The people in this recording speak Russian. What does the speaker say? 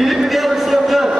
Felipe Melo soltando. Arte combate.